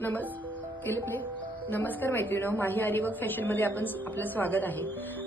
नमस् केले प्ले नमस्कार मैत्रिणी माही आरीवर्क फॅशनमध्ये आपण आपलं स्वागत आहे.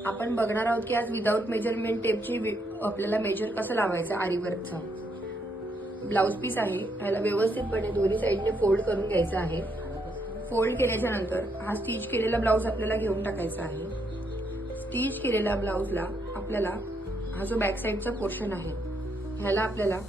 आपण बघणार आहोत की आज विदाऊट मेजरमेंट टेपची वि- आपल्याला मेजर कसं लावायचं आरीवर्कचं ब्लाऊज पीस आहे ह्याला व्यवस्थितपणे दोन्ही साईडने फोल्ड करून घ्यायचं आहे. फोल्ड केल्याच्यानंतर हा स्टिच केलेला ब्लाऊज आपल्याला घेऊन टाकायचा आहे. स्टिच केलेल्या ब्लाऊजला आपल्याला हा जो बॅक साईडचा पोर्शन आहे ह्याला आपल्याला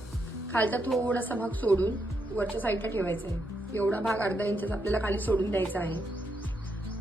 खालचा थोडासा भाग सोडून वरच्या साईडला ठेवायचा आहे. एवढा भाग अर्धा इंचचा आपल्याला खाली सोडून द्यायचा आहे.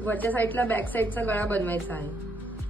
वरच्या साईडला बॅक साईडचा गळा बनवायचा आहे.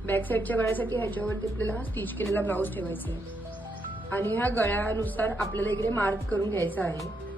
बॅक साईडच्या गळ्यासाठी ह्याच्यावरती आपल्याला स्टिच केलेला ब्लाऊज ठेवायचा आहे. आणि ह्या गळ्यानुसार आपल्याला इकडे मार्क करून घ्यायचा आहे.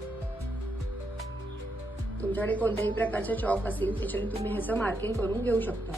तुमच्याकडे कोणत्याही प्रकारचा चॉक असेल त्याच्याने तुम्ही ह्याचं मार्किंग करून घेऊ शकता.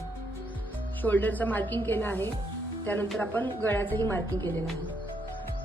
शोल्डरचं मार्किंग केलं आहे. त्यानंतर आपण गळ्याचंही मार्किंग केलेलं आहे.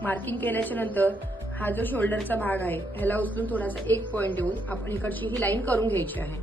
मार्किंग केल्याच्यानंतर हा जो शोल्डरचा भाग आहे ह्याला उचलून थोडासा एक पॉइंट देऊन आपण इकडची ही लाईन करून घ्यायची आहे.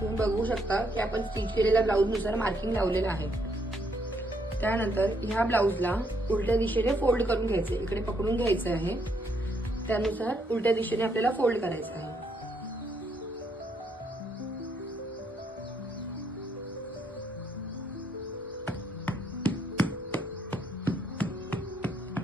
तुम्ही बघू शकता की आपण स्टिच केलेल्या ब्लाऊजनुसार मार्किंग लावलेलं आहे. त्यानंतर ह्या ब्लाऊजला उलट्या दिशेने फोल्ड करून घ्यायचे इकडे पकडून घ्यायचं आहे. त्यानुसार उलट्या दिशेने आपल्याला फोल्ड करायचं आहे.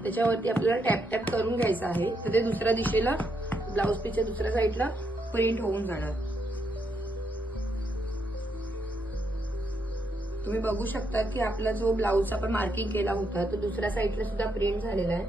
त्याच्यावरती आपल्याला टॅप टॅप करून घ्यायचं आहे. तर ते दुसऱ्या दिशेला ब्लाऊज पीसच्या दुसऱ्या साईडला प्रिंट होऊन जाणार. तुम्ही बघू शकता की आपला जो ब्लाऊज आपण मार्किंग केला होता तो दुसऱ्या साईडला सुद्धा प्रिंट झालेला आहे.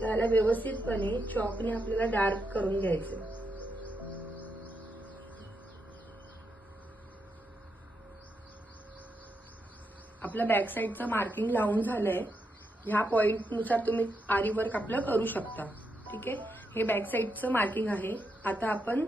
त्याला व्यवस्थितपणे चॉकने आपल्याला डार्क करून घ्यायचं. आपलं बॅक साईडचं मार्किंग लावून झालंय. ह्या पॉइंटनुसार तुम्ही आरीवर्क आपलं करू शकता. ठीक आहे? हे बॅक साईडचं मार्किंग आहे. आता आपण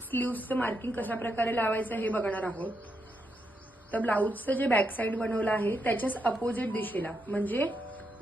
स्लीव्सचं मार्किंग कशा प्रकारे लावायचं हे बघणार आहोत. तर ब्लाऊजचं जे बॅक साईड बनवलं आहे त्याच्याच अपोजिट दिशेला म्हणजे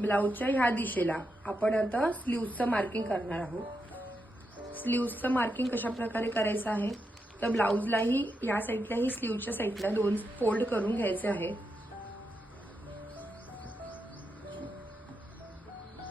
ब्लाऊजच्या ह्या दिशेला आपण आता स्लीव्सचं मार्किंग करणार आहोत. स्लीव्सचं मार्किंग कशा प्रकारे करायचं आहे? तर ब्लाऊजलाही या साईडलाही स्लीवच्या साईडला दोन फोल्ड करून घ्यायचे आहे.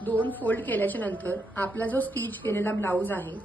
दोन फोल्ड केल्याच्यानंतर आपला जो स्टिच केलेला ब्लाऊज आहे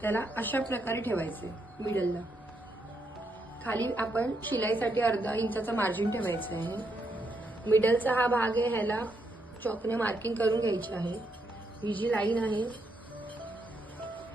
त्याला अशा प्रकारे ठेवायचे मिडलला खाली आपण शिलाईसाठी अर्धा इंचाचा मार्जिन ठेवायचं आहे. मिडलचा हा भाग आहे ह्याला चॉकने मार्किंग करून घ्यायची आहे. ही जी लाईन आहे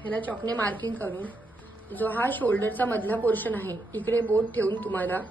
ह्याला चॉकने मार्किंग करून जो हा शोल्डरचा मधला पोर्शन आहे इकडे बोट ठेवून तुम्हाला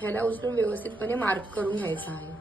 ह्याला उचलून व्यवस्थितपणे मार्क करून घ्यायचा आहे.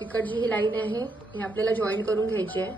इकडची ही लाईन आहे. हे आपल्याला जॉईन करून घ्यायची आहे.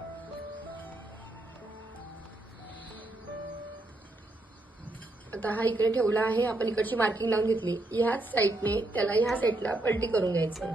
आता हा इकडे ठेवला आहे. आपण इकडची मार्किंग लावून घेतली. ह्याच साईडने त्याला ह्या साईडला पलटी करून घ्यायचं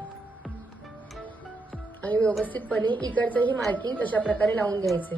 आणि व्यवस्थितपणे इकडचंही मार्किंग तशा प्रकारे लावून घ्यायचं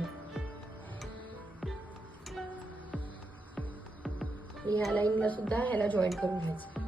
आणि ह्या लाईनला सुद्धा ह्याला जॉईन करून घ्यायचं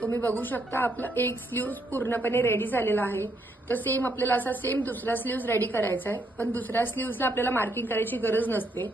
तुम्ही बघू शकता आपला एक स्लीव्ह पूर्णपणे रेडी झालेला आहे. तर सेम आपल्याला असा सेम दुसरा स्लीव्ह रेडी करायचा आहे. पण दुसऱ्या स्लीव्हला आपल्याला मार्किंग करायची गरज नसते.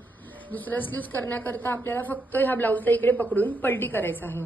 दुसरा स्लीव्ह करण्याकरता आपल्याला फक्त ह्या ब्लाऊजला इकडे पकडून पलटी करायचा आहे.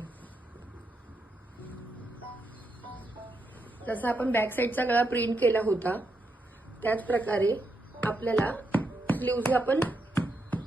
जसा आपण बॅक साईडचा गळा प्रिंट केला होता. त्याच प्रकारे आपल्याला स्लीव्ह आपण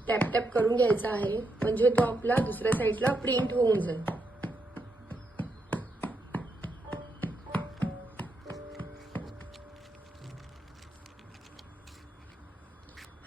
टॅप टॅप करून घ्यायचा आहे. म्हणजे तो आपला दुसऱ्या साईडला प्रिंट होऊन जाईल.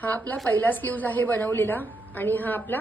हा आपला पहिला स्लीव्ज आहे बनवलेला आणि हा आपला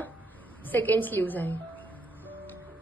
सेकंड स्लीव्ज आहे.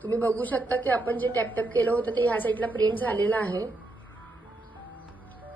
तुम्ही बघू शकता की आपण जे टॅपटॅप केलं होतं ते ह्या साईडला प्रिंट झालेलं आहे.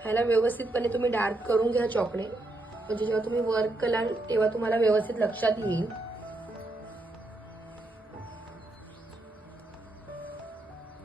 ह्याला व्यवस्थितपणे तुम्ही डार्क करून घ्या चॉकने. म्हणजे जेव्हा तुम्ही वर्क कराल तेव्हा तुम्हाला व्यवस्थित लक्षात येईल.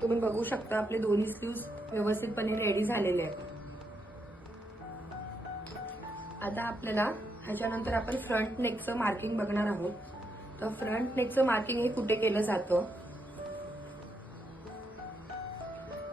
तुम्ही बघू शकता आपले दोन्ही स्लीव्ज व्यवस्थितपणे रेडी झालेले आहेत. आता आपल्याला ह्याच्यानंतर आपण फ्रंट नेकचं मार्किंग बघणार आहोत. तर फ्रंट नेकचं मार्किंग हे कुठे केलं जातं?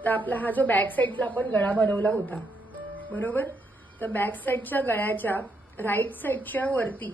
तर आपला हा जो बॅक साईडला आपण गळा बनवला होता. बरोबर? तर बॅक साईडच्या गळ्याच्या राईट साईडच्या वरती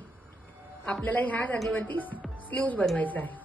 आपल्याला ह्या जागेवरती स्लीव्ज बनवायचा आहे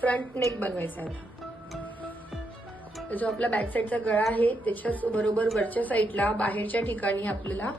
फ्रंट नेक बनवायचा आहे जो आपला बॅक साईडचा गळा आहे त्याच्या बरोबर वरच्या साईडला बाहेरच्या ठिकाणी आपल्याला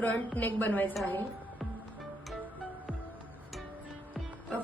फ्रंट नेक बनवायचा आहे.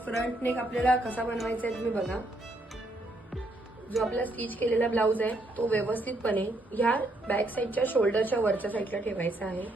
फ्रंट नेक आपल्याला कसा बनवायचा आहे तुम्ही बघा. जो आपला स्टिच केलेला ब्लाऊज आहे तो व्यवस्थितपणे ह्या बॅक साईडच्या शोल्डरच्या वरच्या साईडला ठेवायचा आहे.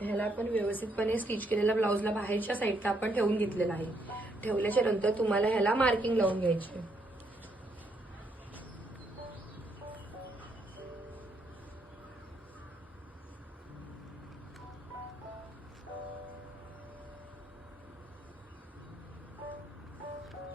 ह्याला आपण व्यवस्थितपणे स्टिच केलेल्या ब्लाऊजला बाहेरच्या साईडला आपण ठेवून घेतलेला आहे. ठेवल्याच्या नंतर तुम्हाला ह्याला मार्किंग लावून घ्यायची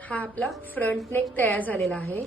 हा आपला फ्रंट नेक तयार झालेला आहे.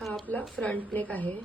हा आपला फ्रंट नेक आहे.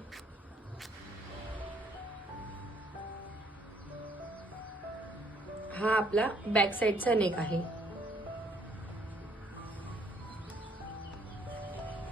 हा आपला बॅक साईडचा नेक आहे.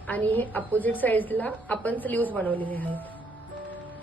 आणि हे अपोजिट साईजला आपण स्लीव्ज बनवलेले आहेत.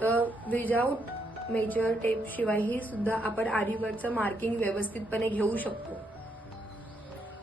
तर विजाऊट मेजर टेप शिवायही सुद्धा आपण आरीवरचं मार्किंग व्यवस्थितपणे घेऊ शकतो.